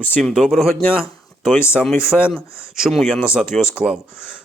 Усім доброго дня. Той самий фен. Чому я назад його склав?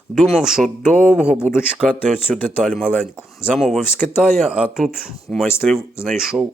Думав, що довго буду чекати оцю деталь маленьку. Замовив з Китая, а тут у майстрів знайшов.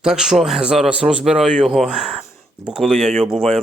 Так що зараз розбираю його, бо коли я його буває е,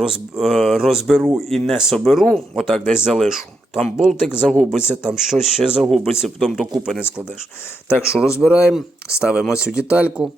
розберу і не соберу, отак десь залишу. Там болтик загубиться, там щось ще загубиться, потім докупи не складеш. Так що розбираємо, ставимо цю детальку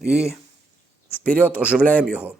і вперед оживляємо його.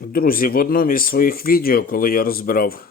Друзі, в одному із своїх відео, коли я розбирав,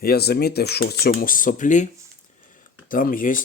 я замітив, що в цьому соплі там є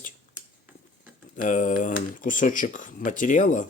е, кусочок матеріалу,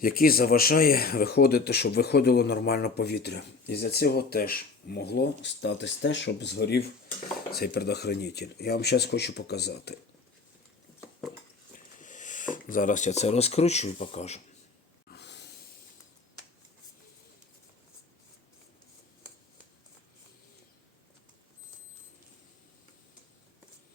який заважає виходити, щоб виходило нормально повітря. І за цього теж могло статись те, щоб згорів цей предохранитель. Я вам зараз хочу показати. Зараз я це розкручу і покажу.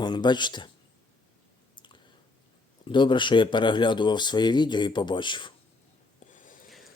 Вон, бачите? Добре, що я переглядував своє відео і побачив.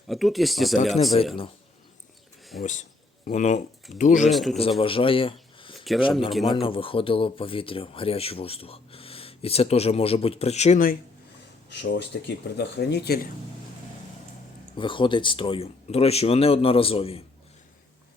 А тут є ізоляція. так не видно. Ось. Воно дуже ось тут заважає, щоб нормально виходило повітря, гарячий воздух. І це теж може бути причиною, що ось такий предохранитель виходить з строю. До речі, вони одноразові.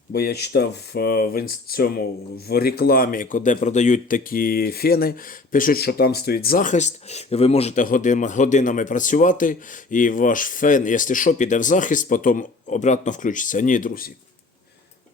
Бо я читав е, в цьому в рекламі, де продають такі фени, пишуть, що там стоїть захист, і ви можете годин- годинами працювати, і ваш фен, якщо що, піде в захист, потім обратно включиться. Ні, друзі.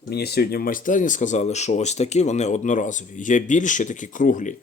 Мені сьогодні в майстерні сказали, що ось такі вони одноразові. Є більші, такі круглі,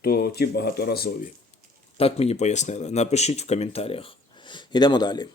то ті багаторазові. Так мені пояснили. Напишіть в коментарях. Йдемо далі.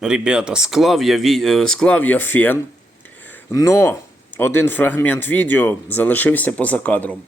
Ребята, склав я, е, склав я фен. Но один фрагмент відео залишився поза кадром.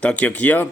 Так як я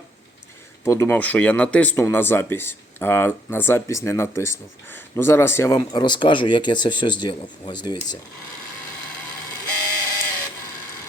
подумав, що я натиснув на запись, а на запись не натиснув. Ну зараз я вам розкажу, як я це все зробив. Ось дивіться.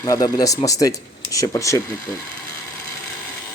Треба буде смастити ще підшипником.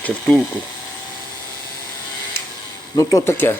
Чи втулку. Ну то таке.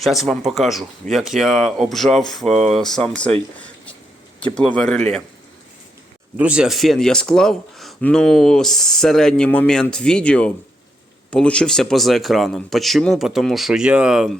Зараз вам покажу, як я обжав е, сам цей теплове реле. Друзі, фен я склав, но середній момент відео получився поза екраном. Почему? Потому що я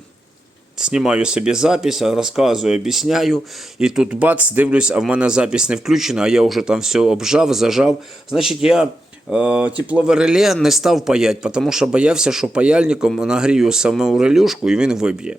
знімаю собі запись, розказую, об'ясняю, і тут бац, дивлюсь, а в мене запись не включена, а я вже там все обжав, зажав. Значить, я е, теплове реле не став паять, тому що боявся, що паяльником нагрію саму релюшку і він виб'є.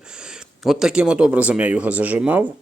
От таким от образом я його зажимав.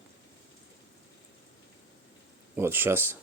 От зараз.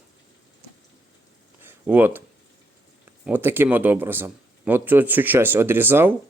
Вот. Вот таким от образом. Вот цю- часть одрізав,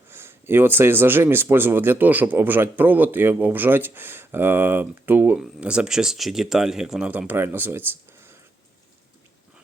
і оцей зажим использував для того, щоб обжати провод і обжати е, ту запчасть чи деталь, як вона там правильно називається.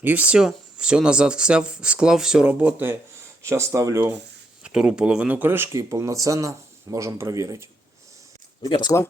І все. Все назад склав, склав, все працює. Зараз ставлю втору половину кришки і повноцінно можемо перевірити. Ребята, склав.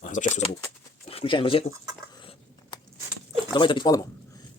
А, запчастку забув. Включаємо розетку. Давайте підпалимо.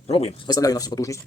Пробуємо. Виставляю на всю потужність.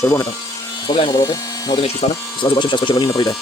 Червоне там. Вставляємо вороти, на одиничку ставимо, і зразу бачимо, зараз почервоніння пройде.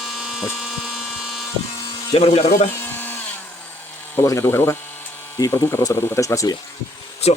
Ось. Терморегулятор робить, положення друге робить, і продувка, просто продувка теж працює. Все.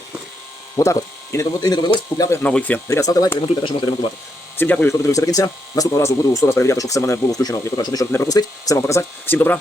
Отак от. І не, і не довелось купляти новий фен. Ребят, ставте лайк, ремонтуйте те, що можете ремонтувати. Всім дякую, що дивилися до кінця. Наступного разу буду 100 раз перевіряти, щоб все мене було включено, як кажуть, щоб нічого не пропустити, все вам показати. Всім добра,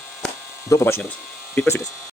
до побачення, друзі. Підписуйтесь.